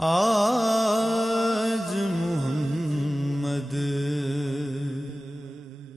آج محمد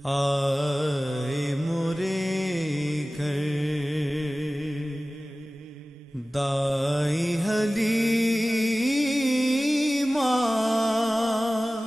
آئے مورے گھر۔ دائی حلی ماں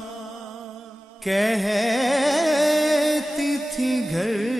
کہتی تھی گھر۔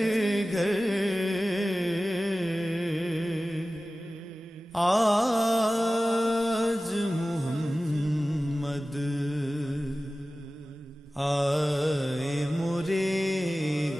آئے مورے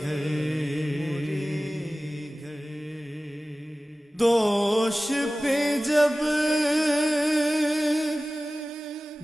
گھر۔ دوش پہ جب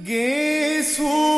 گے سو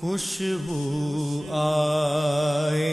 خوشبو آئے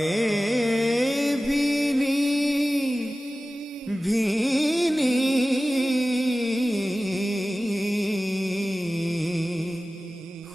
بھینی بھینی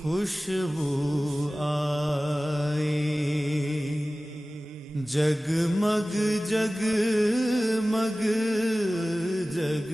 خوشبو آئے۔ جگمگ جگ مگ جگ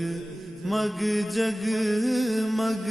مگ جگ مگ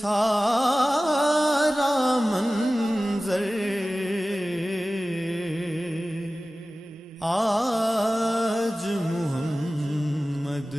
سارا منظر۔ آج محمد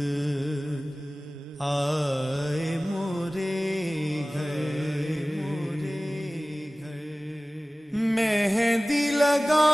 آئے مورے گھر۔ مورے گھر مہندی لگا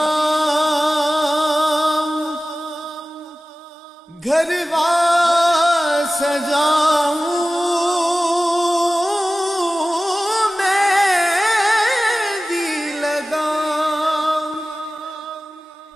گھر بار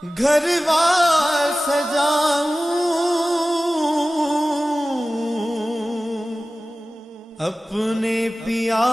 گھر بار سجاؤں اپنے پیا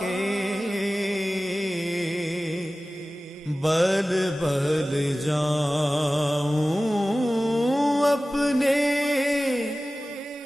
کے بل بل جاؤں اپنے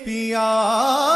پیا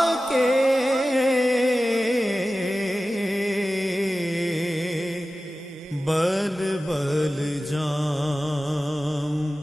بل جاؤں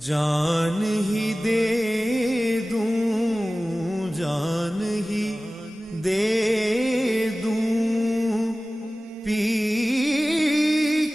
جان ہی دے دوں، جان ہی دے دوں۔ پی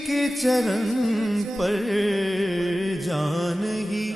کے چرن پر جان ہی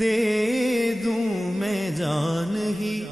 دے دوں، میں جان ہی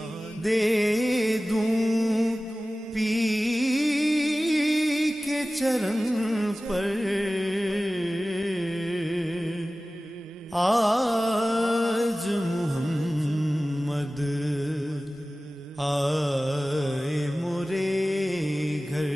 دے دوں۔ پی کے چرن آئے مرے گھر۔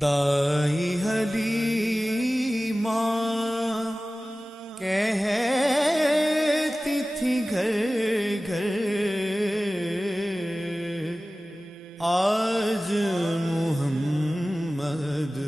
دائی ہلی ماں کہتی تھی گھر گھر۔ آج محمد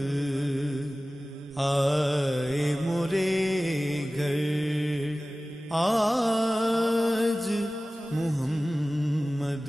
آئے محمد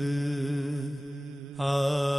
آ